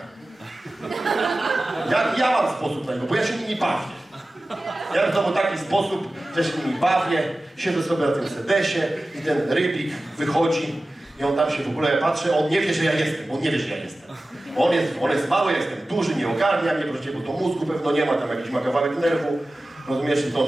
Ja, ja mam sposób na niego, bo ja się nimi bawię. Ja mam znowu taki sposób, że się nimi bawię, siedzę sobie na tym sedesie i ten rybik wychodzi i on tam się w ogóle patrzy, on nie wie, że ja jestem, on nie wie, że ja jestem. On jest, on jest mały, jestem duży, nie ogarnia mnie, proszę, bo to mózgu pewno nie ma, tam jakiś ma kawałek nerwu, rozumiesz, to on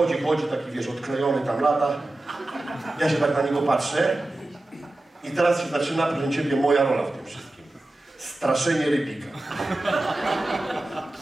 chodzi, chodzi, taki wiesz, odklejony tam lata. Ja się tak na niego patrzę i teraz się zaczyna, proszę Ciebie, moja rola w tym wszystkim. Straszenie rybika.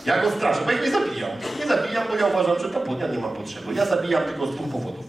Ja go straszę, bo ich nie zabijam. Nie zabijam, bo ja uważam, że to ja nie mam potrzeby. Ja zabijam tylko z dwóch powodów.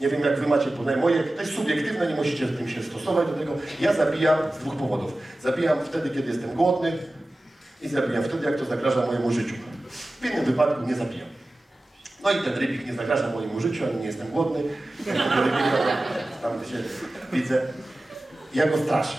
Nie wiem, jak wy macie podane. Moje, to jest subiektywne, nie musicie z tym się stosować do tego. Ja zabijam z dwóch powodów. Zabijam wtedy, kiedy jestem głodny i zabijam wtedy, jak to zagraża mojemu życiu. W innym wypadku nie zabijam. No i ten rybik nie zagraża mojemu życiu, ani nie jestem głodny. Tego rybika tam gdzie się widzę. Ja go straszę.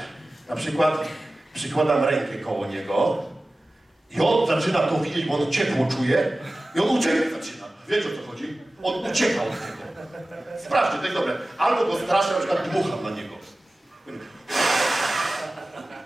Na przykład przykładam rękę koło niego i on zaczyna to widzieć, bo on ciepło czuje i on uciekać zaczyna. Wiecie o co chodzi? On ucieka od tego. Sprawdźcie, to jest dobre. Albo go straszę, na przykład dmucham na niego.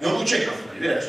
I on ucieka sobie, wiesz.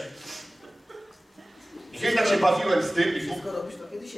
I kiedyś tak się bawiłem z tym i. Wszystko robisz, to kiedy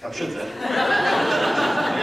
tak? Tam siedzę.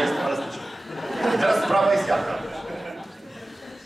Jest elastyczny. Teraz sprawa jest jaka.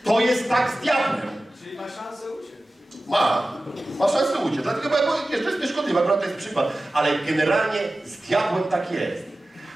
To jest tak z diabłem. Czyli ma szansę uciec. Ma. Ma szansę uciec. Dlatego, bo jeszcze jest nieszkodliwa, akurat to jest przykład. Ale generalnie z diabłem tak jest.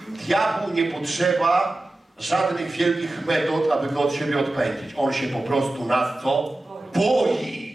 Diabłu nie potrzeba żadnych wielkich metod, aby go od siebie odpędzić. On się po prostu nas co? Boi.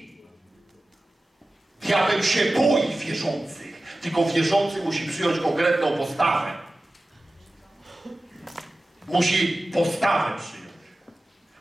Diabeł się boi wierzących. Tylko wierzący musi przyjąć konkretną postawę. Musi postawę przyjąć.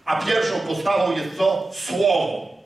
A pierwszą postawą jest co? Słowo.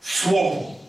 Słowo.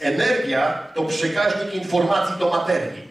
Energia to przekaźnik informacji do materii.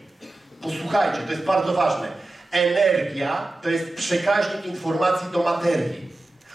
Posłuchajcie, to jest bardzo ważne. Energia to jest przekaźnik informacji do materii.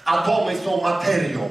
Atomy są materią.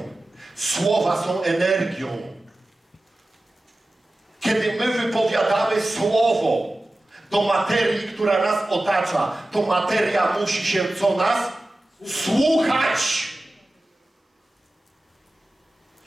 Słowa są energią. Kiedy my wypowiadamy słowo do materii, która nas otacza, to materia musi się co nas? Słuchać.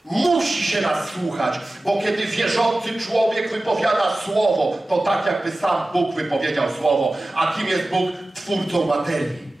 Musi się nas słuchać, bo kiedy wierzący człowiek wypowiada słowo, to tak jakby sam Bóg wypowiedział słowo. A kim jest Bóg? Twórcą materii.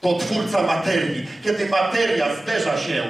To twórca materii. Kiedy materia zderza się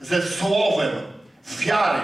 ze słowem wiary,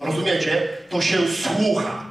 rozumiecie? To się słucha.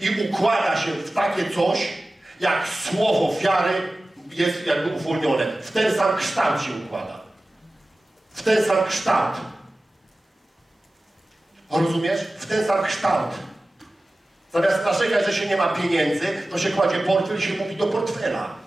I układa się w takie coś, jak słowo wiary jest jakby uwolnione. W ten sam kształt się układa. W ten sam kształt. Rozumiesz? W ten sam kształt. Zamiast narzekać, że się nie ma pieniędzy, to się kładzie portfel i się mówi do portfela.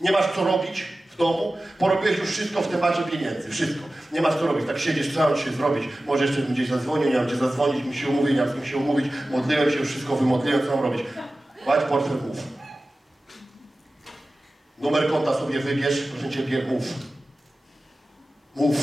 Nie masz co robić w domu? Porobiłeś już wszystko w temacie pieniędzy. Wszystko. Nie masz co robić. Tak siedzisz, co dzisiaj zrobić? Może jeszcze bym gdzieś zadzwonił, nie mam gdzie zadzwonić, mi się umówić, nie mam z kim się umówić. Modliłem się, wszystko wymodliłem, co mam robić? Kładź portfel, mów. Numer konta sobie wybierz, proszę Ciebie, mów. Mów.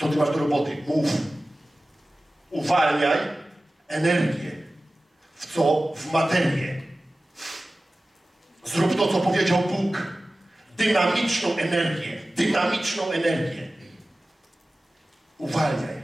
Co Ty masz do roboty? Mów. Uwalniaj energię. W co? W materię. Zrób to, co powiedział Bóg. Dynamiczną energię. Dynamiczną energię. Uwalniaj.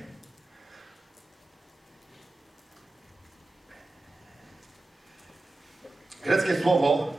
Greckie słowo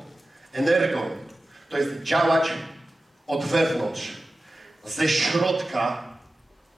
energon to jest działać od wewnątrz. Ze środka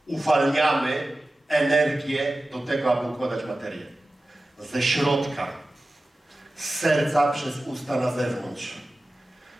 uwalniamy energię do tego, aby układać materię. Ze środka. Z serca przez usta na zewnątrz.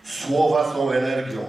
Słowa są energią.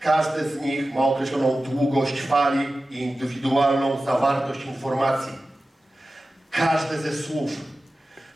Każde z nich ma określoną długość fali i indywidualną zawartość informacji. Każde ze słów.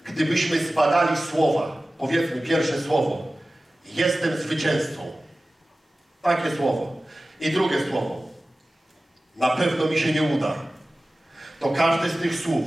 Gdybyśmy zbadali słowa, powiedzmy pierwsze słowo, jestem zwycięzcą. Takie słowo. I drugie słowo, na pewno mi się nie uda. To każde z tych słów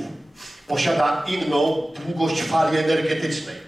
posiada inną długość fali energetycznej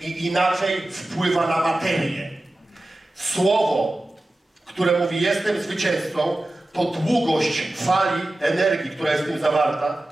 i inaczej wpływa na materię. Słowo, które mówi jestem zwycięzcą, to długość fali energii, która jest w tym zawarta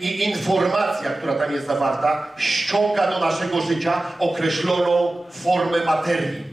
i informacja, która tam jest zawarta, ściąga do naszego życia określoną formę materii.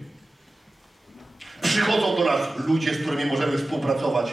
Przychodzą do nas ludzie, z którymi możemy współpracować.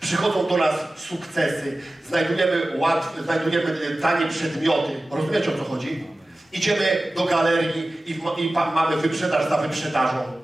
Przychodzą do nas sukcesy, znajdujemy, łatw, znajdujemy tanie przedmioty. Rozumiecie o co chodzi? Idziemy do galerii i, i pa- mamy wyprzedaż za wyprzedażą.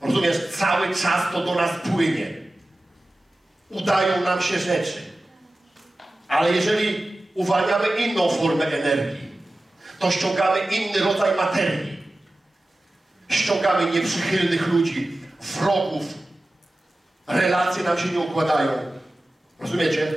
Rozumiesz? Cały czas to do nas płynie. Udają nam się rzeczy. Ale jeżeli uwalniamy inną formę energii, to ściągamy inny rodzaj materii. Ściągamy nieprzychylnych ludzi, wrogów. Relacje nam się nie układają. Rozumiecie?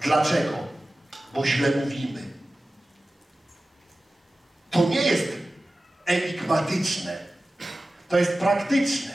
Dlaczego? Bo źle mówimy. To nie jest enigmatyczne. To jest praktyczne.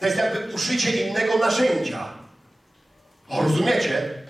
To jest jakby uszycie innego narzędzia. O, rozumiecie?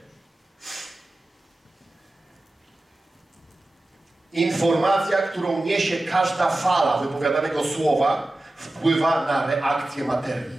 Informacja, którą niesie każda fala wypowiadanego słowa, wpływa na reakcję materii.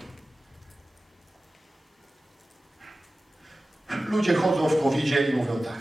Ludzie chodzą w covid i mówią tak.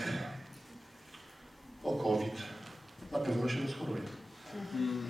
O COVID, na pewno się rozchoruje.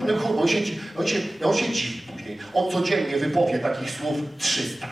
On, on, się, on, się, on się dziwi później. On codziennie wypowie takich słów 300.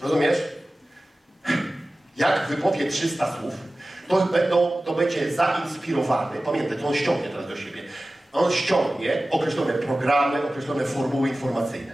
Rozumiesz? Jak wypowie 300 słów, to, będą, to będzie zainspirowany, pamiętaj, to on ściągnie teraz do siebie, On ściągnie określone programy, określone formuły informacyjne.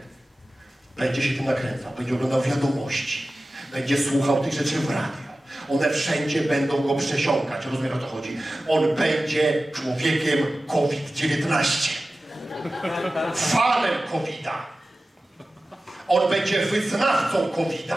Będzie się tym nakręcał, będzie oglądał wiadomości, będzie słuchał tych rzeczy w radio. One wszędzie będą go przesiąkać. Rozumiesz o co chodzi? On będzie człowiekiem COVID-19. Fanem COVID-a. On będzie wyznawcą COVID-a.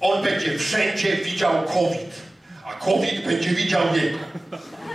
On będzie wszędzie widział COVID, a COVID będzie widział jego.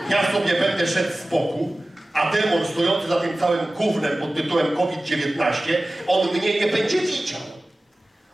Ja sobie będę szedł z boku, a demon stojący za tym całym gównem pod tytułem COVID-19, on mnie nie będzie widział.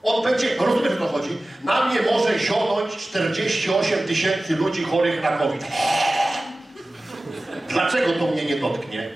On będzie, rozumiesz o co chodzi? Na mnie może zionąć 48 tysięcy ludzi chorych na COVID. Dlaczego to mnie nie dotknie?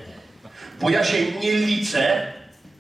Bo ja się nie liczę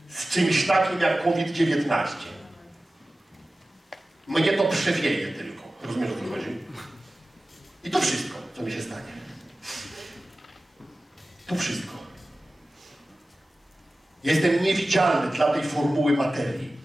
z czymś takim jak COVID-19. Mnie to przewieje tylko. Rozumiesz o co chodzi? I to wszystko, co mi się stanie. To wszystko. Jestem niewidzialny dla tej formuły materii.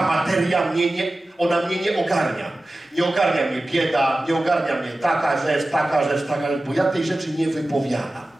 Ta materia mnie nie, ona mnie nie ogarnia. Nie ogarnia mnie bieda, nie ogarnia mnie taka rzecz, taka rzecz, taka rzecz, bo ja tej rzeczy nie wypowiadam.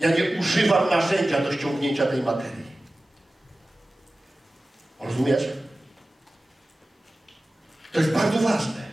Ja nie używam narzędzia do ściągnięcia tej materii. Rozumiesz? To jest bardzo ważne.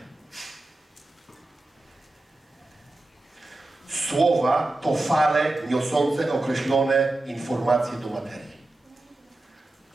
Słowa to fale niosące określone informacje do materii.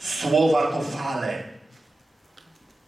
Słowa to fale.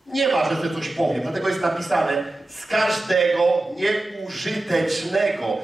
Nie ma, że coś powiem, dlatego jest napisane z każdego nieużytecznego.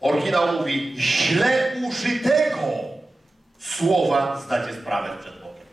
Oryginał mówi źle użytego słowa zdacie sprawę przed Bogiem.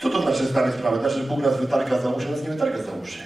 Co to znaczy zdamy sprawę? Znaczy, że Bóg nas wytarga za uszy, nas nie wytarga za uszy.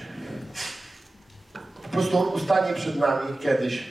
Po prostu On ustanie przed nami kiedyś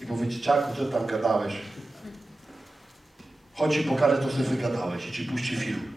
i powie, dzieciaku, co tam gadałeś? Chodź i pokażę, co sobie wygadałeś i ci puści film.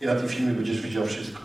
I na tym filmie będziesz widział wszystko.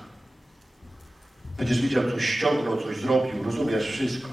Będziesz widział, coś ściągnął, coś zrobił, rozumiesz wszystko.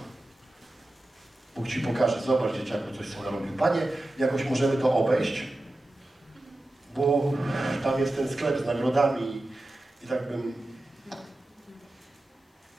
Bóg ci pokaże, zobacz dzieciaku, coś co narobił. Panie, jakoś możemy to obejść, bo tam jest ten sklep z nagrodami i tak bym...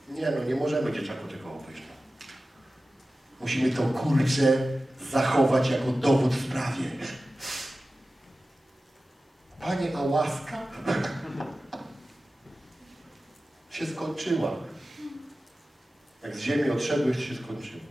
Nie no, nie możemy dzieciaku tego obejść. Musimy to kurczę zachować jako dowód w sprawie. Panie, a łaska się skończyła. Jak z ziemi odszedłeś, się skończyło.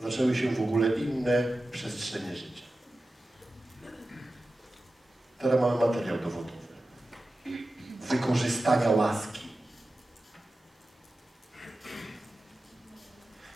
Zaczęły się w ogóle inne przestrzenie życia. Teraz mamy materiał dowodowy. Wykorzystania łaski.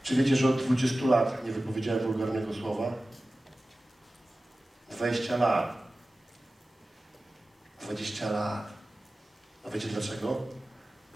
Czy wiecie, że od 20 lat nie wypowiedziałem wulgarnego słowa? 20 lat. 20 lat. A wiecie dlaczego?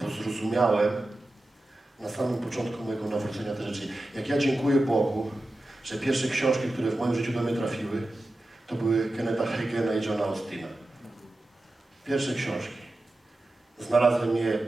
Bo zrozumiałem na samym początku mojego nawrócenia te rzeczy. Jak ja dziękuję Bogu, że pierwsze książki, które w moim życiu do mnie trafiły, to były Kenneta Hagena i Johna Austina. Pierwsze książki. Znalazłem je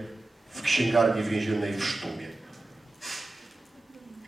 w księgarni więziennej w Sztumie.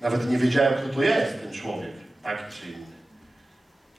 Nawet nie wiedziałem, kto to jest, ten człowiek, taki czy inny.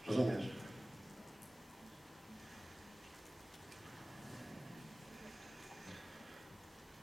Rozumiesz?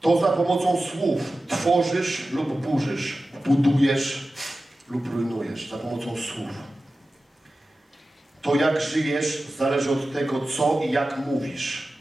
To za pomocą słów tworzysz lub burzysz, budujesz lub rujnujesz. Za pomocą słów. To jak żyjesz zależy od tego, co i jak mówisz.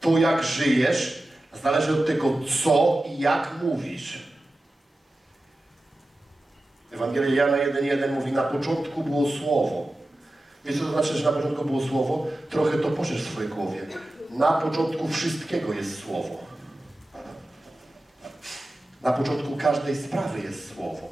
To jak żyjesz zależy od tego, co i jak mówisz. Ewangelia Jana 1.1 mówi, na początku było Słowo. Wiecie, co to znaczy, że na początku było Słowo? Trochę to poszesz w swojej głowie. Na początku wszystkiego jest Słowo. Na początku każdej sprawy jest Słowo.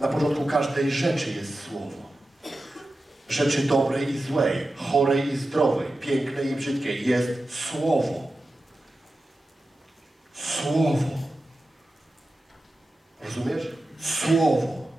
Na początku każdej rzeczy jest Słowo. Rzeczy dobrej i złej, chorej i zdrowej, pięknej i brzydkiej jest Słowo. Słowo. Rozumiesz? Słowo.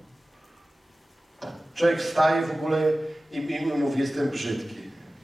Człowiek wstaje w ogóle i, i mówi, jestem brzydki.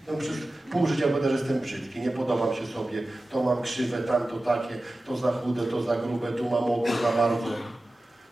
No przez pół życia będę, że jestem brzydki, nie podobam się sobie, to mam krzywe, tamto takie, to za chude, to za grube, tu mam oko za bardzo,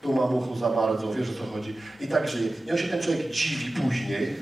tu mam ucho za bardzo, wiesz o co chodzi. I tak żyje. I on się ten człowiek dziwi później,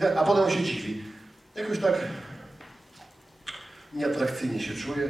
tak, a potem on się dziwi. Jakoś tak nieatrakcyjnie się czuje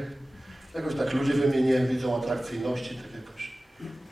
Jakoś tak ludzie we mnie nie widzą atrakcyjności, tak jakoś,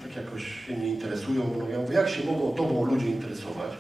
tak jakoś się nie interesują. No ja mówię, jak się mogą tobą ludzie interesować,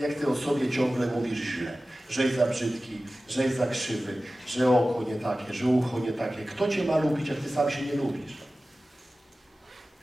jak ty o sobie ciągle mówisz źle, żeś za brzydki, żeś za krzywy, że oko nie takie, że ucho nie takie. Kto cię ma lubić, jak ty sam się nie lubisz?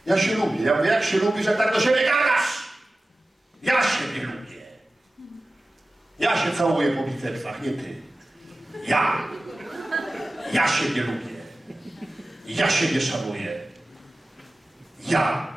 Ja się lubię. Ja mówię, jak się lubisz, jak tak do siebie gadasz? Ja siebie lubię. Ja się całuję po bicepsach, nie ty. Ja. Ja siebie lubię. Ja siebie szanuję. Ja.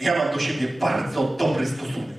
Ja mam do siebie bardzo dobry stosunek.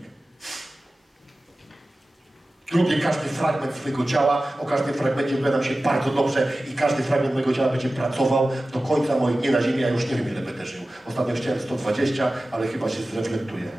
Lubię każdy fragment swojego ciała, o każdym fragmencie wypowiadam się bardzo dobrze i każdy fragment mojego ciała będzie pracował do końca mojej dni na ziemi, ja już nie wiem ile będę żył. Ostatnio chciałem 120, ale chyba się zreflektuję.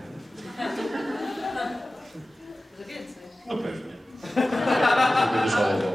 No pewnie. Nie będę żałował.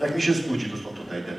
Jak mi się znudzi, to stąd odejdę.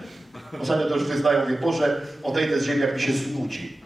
Ostatnio to już wyznają, mówię, Boże, odejdę z ziemi, jak mi się znudzi.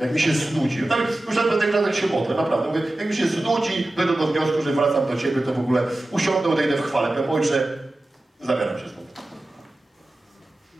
Jak mi się znudzi. Nawet już nawet będę jak się modlę, naprawdę. Mówię, jak mi się znudzi, będę do wniosku, że wracam do Ciebie, to w ogóle usiądę, odejdę w chwale. Powiem, Ojcze, zabieram się stąd.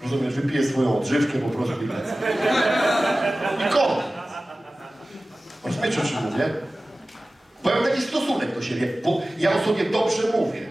Rozumiesz, wypiję swoją odżywkę po prostu i lecę. I koniec. Rozumiecie, o czym mówię? Bo ja mam taki stosunek do siebie, bo ja o sobie dobrze mówię.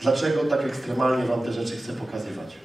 Dlaczego tak ekstremalnie Wam te rzeczy chcę pokazywać?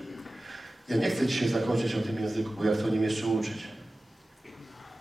Ja nie chcę dzisiaj zakończyć o tym języku, bo ja chcę o nim jeszcze uczyć.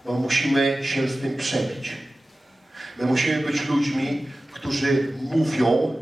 Bo musimy się z tym przebić. My musimy być ludźmi, którzy mówią,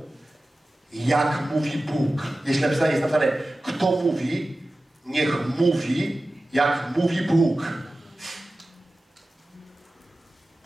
jak mówi Bóg. Jeśli napisane jest napisane, kto mówi, niech mówi, jak mówi Bóg.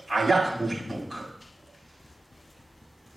A jak mówi Bóg?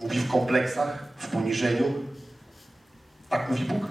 Mówi w kompleksach, w poniżeniu. Tak mówi Bóg?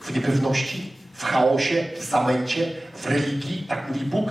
W niepewności, w chaosie, w zamęcie, w religii. Tak mówi Bóg?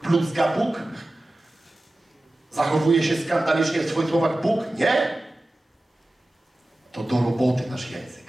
Plucka Bóg? Zachowuje się skandalicznie w swoich słowach Bóg? Nie? To do roboty nasz język.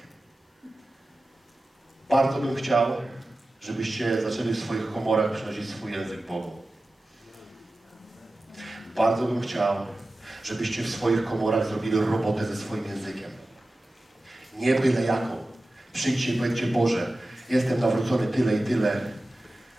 Bardzo bym chciał, żebyście zaczęli w swoich komorach przynosić swój język Bogu. Bardzo bym chciał, żebyście w swoich komorach zrobili robotę ze swoim językiem. Nie byle jaką. Przyjdźcie i powiedzcie, Boże, jestem nawrócony tyle i tyle,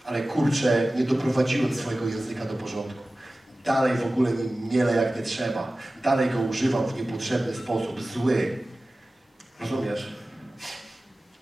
ale kurczę, nie doprowadziłem swojego języka do porządku. Dalej w ogóle miele jak nie trzeba. Dalej go używam w niepotrzebny sposób, zły. Rozumiesz?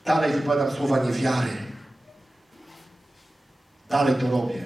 Dalej wypowiadam słowa niewiary. Dalej to robię.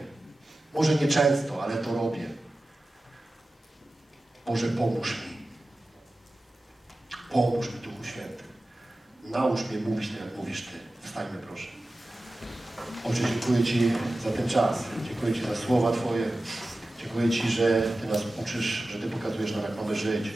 Może nie często, ale to robię. Boże, pomóż mi. Pomóż mi, Duchu Święty. Naucz mnie mówić tak, jak mówisz Ty. Wstańmy, proszę. Ojcze, dziękuję Ci za ten czas. Dziękuję Ci za słowa Twoje. Dziękuję Ci, że Ty nas uczysz, że Ty pokazujesz nam, jak mamy żyć.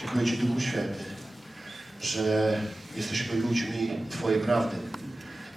Dziękuję Ci, Duchu Święty, że jesteśmy ludźmi Twojej prawdy.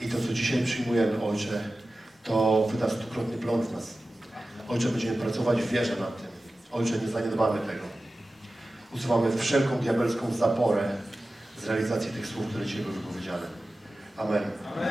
I to, co dzisiaj przyjmujemy, Ojcze, to wyda stukrotny plon w nas. Ojcze, będziemy pracować w wierze nad tym. Ojcze, nie zaniedbamy tego. Usuwamy wszelką diabelską zaporę z realizacji tych słów, które dzisiaj były wypowiedziane. Amen. Amen.